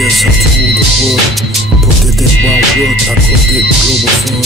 world. Put it in one word, I call it global fun.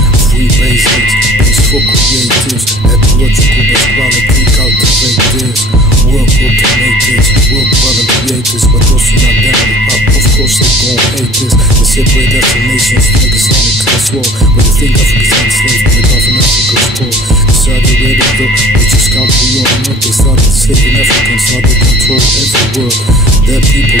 Free basics, base for creatives. Ecological best quality, cultivate this. Work automators, work brother creators, but those who not down with pop, of course they gon' hate this. They separate us from nations, niggas on the class war. But they think Africa's enslaved, but they come from Africa's poor. The the, we just can't be on up. They started enslaving Africans, now they control every world. That people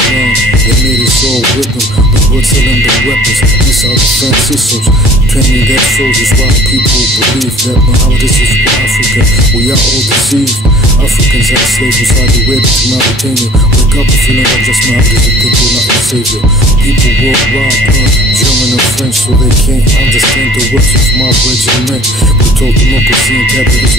learn, they made us all with them. The words selling the weapons, missile defense systems. Training their soldiers while people believe that Muhammad is for Africa. We are all deceived. Africans are slaves the web to Mauritania. Wake up and feeling like just Muhammad is thing, we're not a savior. People worldwide learn German and French so they can't understand the words of my regiment. We told democracy and capitalism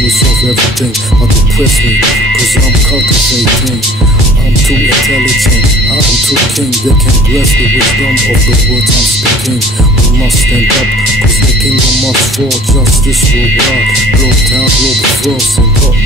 will solve everything. But depress me, cause I'm cultivating. I'm too intelligent, I'm too king. They can't grasp the wisdom of the words I'm speaking. We must stand up, cause the kingdom must fall. Justice will rise, blow down, global first and up.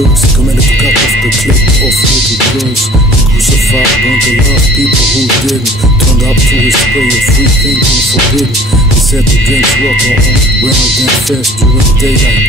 And Committed to cut off the clip of little girls He crucified, burned the love people who didn't. Turned up to his spray of free thinking forbidden. He said the drinks water on running them fast during daylight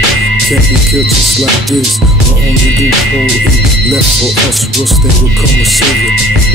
Can't be killed just like this. The only loophole he left for us was they would come a savior.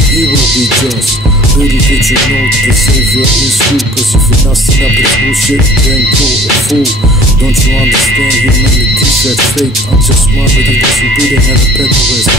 He will be just. Little did you know the savior is you. Cause if you're not up this bullshit then you're a fool Don't you understand? Humanity's at stake I'm just Muhammad and some breathing and a pen to rest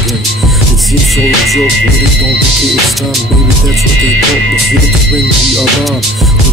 It seems all a joke when it don't think it's time Maybe that's what they thought was needed to bring the alarm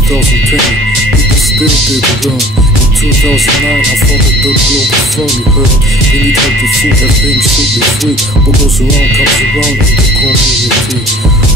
2020 people still didn't learn In 2009 I founded the global fund You heard. We need help to see food things should be free. What goes around comes around in the community.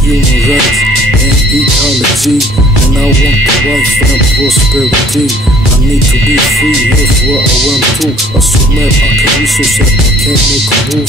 Human rights and ecology. And I want the life and prosperity I need to be free, live where I want to. I submit, I can research that I can't make a move.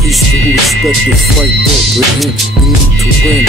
To who respect the fight that we're We need to win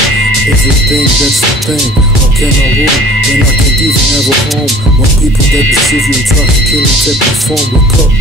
Everything, that's the thing. How can I win when I can't even have a home? When people that deceive you and try to kill you take the phone. Wake up.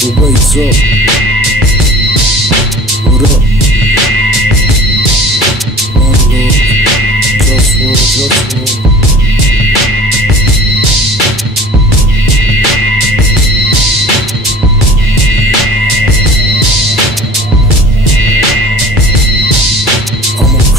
The wait's up. What up? One love Just war, just war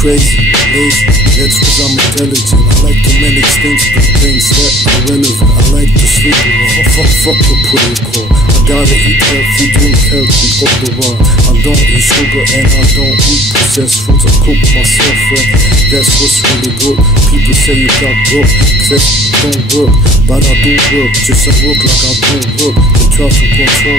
crazy, lazy, that's cause I'm intelligent. I like to manage things, do things that are relevant. I like to sleep around, fuck, fuck the protocol. I gotta eat healthy, drink healthy, overall. I don't eat sugar and I don't eat processed foods. I cook myself and that's what's really good. People say you got broke, that don't work, but I do work. Just I work like I don't work. They try to control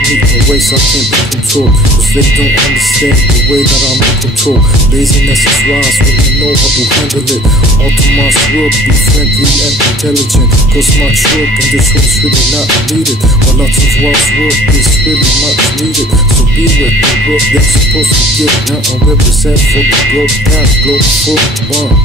me in ways I can't be controlled. Cause they don't understand the way that I'm in control. Laziness is wise when you know how to handle it. Automatic work, be friendly and intelligent. Cause much work in this is really not needed. While lots of wise work is really much needed. So be with the work that's supposed to get. I represent for the globe, path, globe, full one.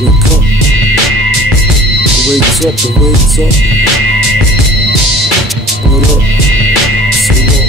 Wake up. Wait's up, wait's up. What up? Say what?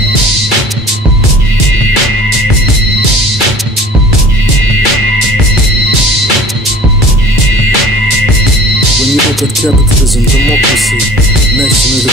When you capitalism, democracy, nationalism,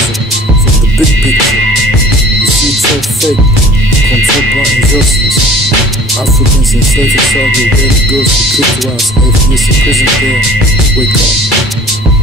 from the big picture, you see all fake, controlled by injustice. Africans enslaved inside your baby girls who kicked to us, atheists in prison there. Wake up.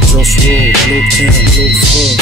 Just roll, low town, low fur,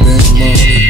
bend money,